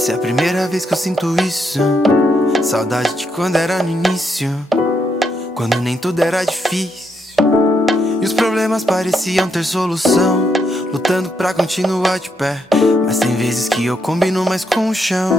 Essa é a primeira vez que eu sinto isso. Saudade de quando era no início, quando nem tudo era difícil. E os problemas pareciam ter solução, lutando pra continuar de pé. Mas tem vezes que eu combino mais com o chão.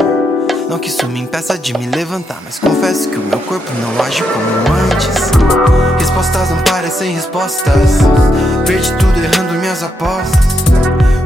Não que isso me impeça de me levantar, mas confesso que o meu corpo não age como antes. Respostas não parecem respostas. Perdi tudo errando minhas apostas.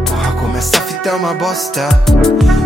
Porra, como essa fita é uma bosta.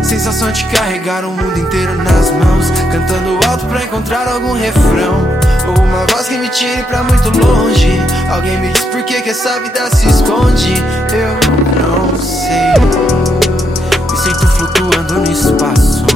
Sensação de carregar o mundo inteiro nas mãos. Cantando alto pra encontrar algum refrão. Ou uma voz que me tire pra muito longe. Alguém me diz por que, que essa vida se esconde. Eu não sei. Me sinto flutuando no espaço.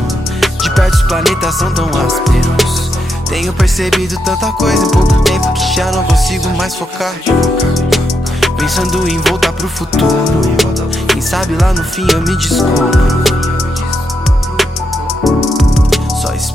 De perto os planetas são tão ásperos. Tenho percebido tanta coisa em pouco tempo que já não consigo mais focar. Pensando em voltar pro futuro. Quem sabe lá no fim eu me descubro.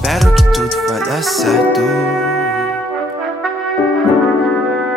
Espero que tudo vai dar certo.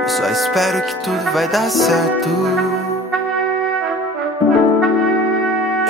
Eu só espero que tudo vai dar certo.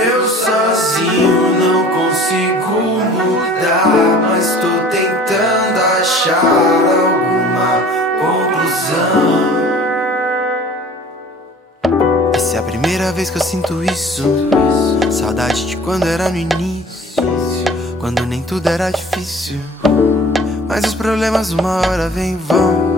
Eu sozinho não consigo mudar, mas tô tentando achar alguma conclusão. Essa é a primeira vez que eu sinto isso. Saudade de quando era no início, quando nem tudo era difícil. Mas os problemas uma hora vêm e vão.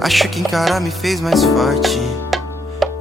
Acho que encarar me fez mais forte.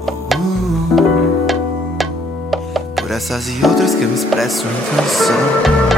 Uh, por essas e outras que eu me expresso em canção.